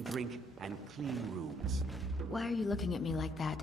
drink, and clean rooms. Why are you looking at me like that?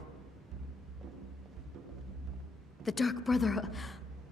The Dark Brother... Uh,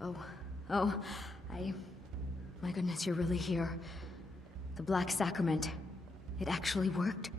oh, oh, I... My goodness, you're really here. The Black Sacrament. It actually worked?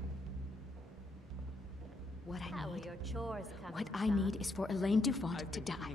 What I How need... your chores What I need is for Alain Dufont to die.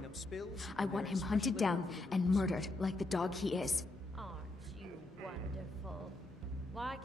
I want him hunted down and murdered like the dog he is.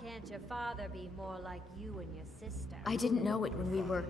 Can't your father be more like you and your sister? I didn't know it when we were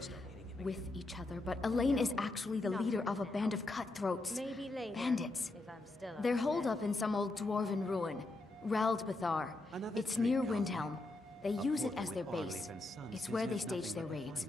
with each other, but Alain is actually the leader of a band of cutthroats. Maybe later. Bandits. If I'm still They're holed up in some old dwarven ruin. Raldbthar. Another It's near huh? Windhelm. They A use it as their base. It's where they stage their raids.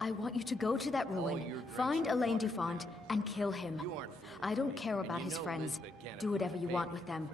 I want you to go to that ruin, find Alain Dufont, and kill him. I don't care about his friends. Do whatever you want with them.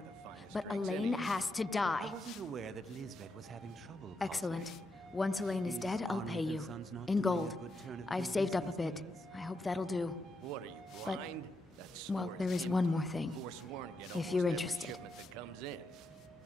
But Alain has to I die. wasn't aware that Lisbet was having trouble. Excellent. Once Alain is dead, I'll pay you. In gold. good turn of I've saved up a bit. I hope that'll do. What are you But- blind? That's well, there is one more thing. forsworn to get If you're interested. shipment that comes in.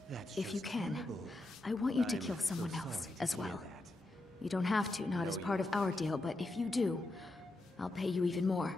That's If you can. I want you to kill someone else as well. You don't have to, not as part of our deal, but if you do, I'll pay you even more.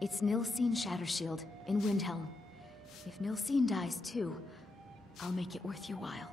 It's Nilsine Shattershield in Windhelm. If Nilsine dies too, I'll make it worth your while.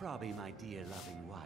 Frabbi, my dear loving wife,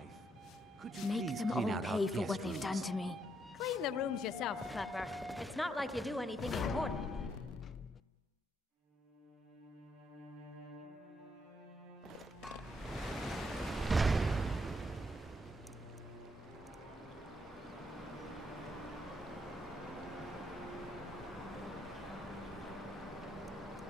could you Make please them clean all out our pay for guest what they've done to me. Clean the rooms yourself, Kleppr. It's not like you do anything important.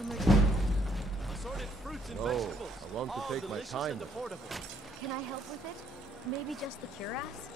Assorted fruits and Oh, vegetables. I want to all take my time. and affordable. Can I help with it? Maybe just the cuirass?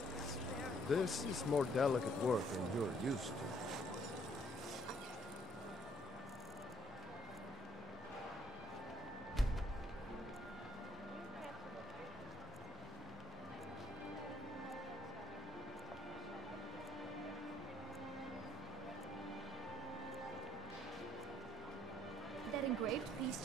This is more delicate work than you're used to.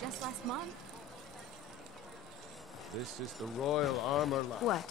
Just last month? This is the royal armor line. What?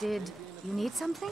Did you need something?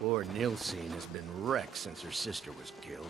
Poor Nilsine has been wrecked since her sister was killed.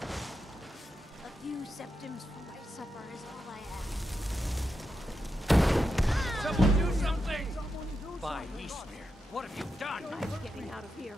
A few septims for my supper is all I ask. Someone do something! By Ysmir, what have you done? I'm getting out of here.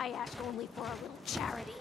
I ask only for a little charity.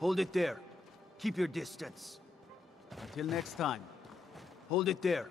Hold it there. Keep your distance. Until next time. Hold it there.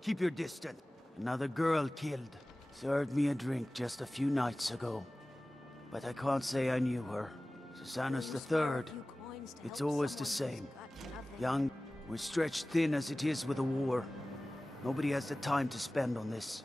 Keep your distance. Another girl killed. Served me a drink just a few nights ago. But I can't say I knew her. Susanna's the third. It's always the same. Young, we're stretched thin as it is with the war. Nobody has the time to spend on this.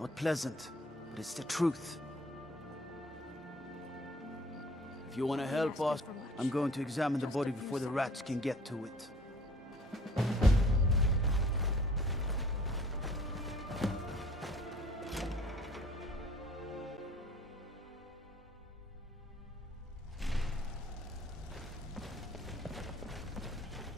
Not pleasant, but it's the truth. If you want to help us, I'm going to examine the body before the rats can get to it.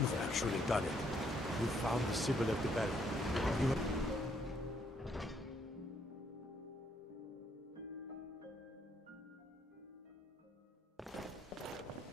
You've actually done it. You found the Sybil of the Bell. You have...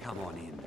Come on in.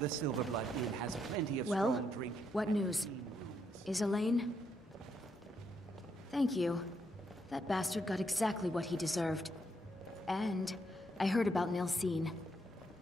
The Silver Blood Inn has plenty of Well, strong drink. what news? Is Alain? Thank you. That bastard got exactly what he deserved. And I heard about Nilsine.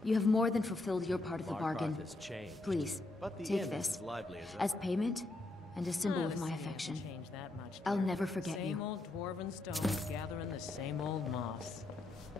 You have more than fulfilled your part of the bargain. Markarth has changed. Please, take this as lively as as payment and a symbol Ah, of my affection. changed that much, I'll never forget same you. old dwarven stones gathering the same old moss.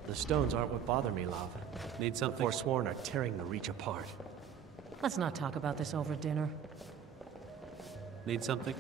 The stones aren't what bother me, love. Need something? Forsworn are tearing the Reach apart. Let's not talk about this over dinner. Need something?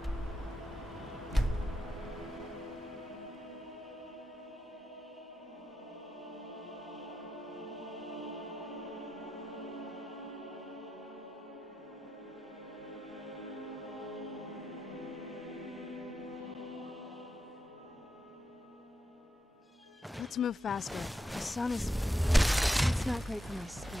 Let's move faster. The sun is... It's not great for my skin.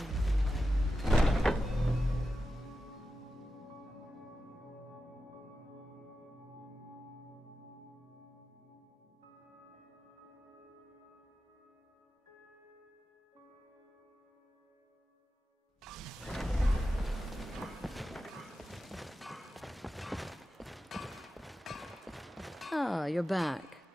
Ah, you're back.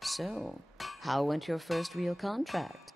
So, how went your first real contract?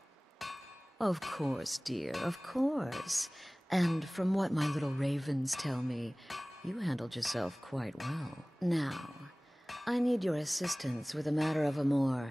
Of course, dear, of course. And from what my little ravens tell me, you handled yourself quite well. Now, I need your assistance with a matter of a more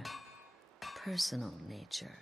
personal nature.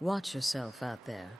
Watch yourself out there.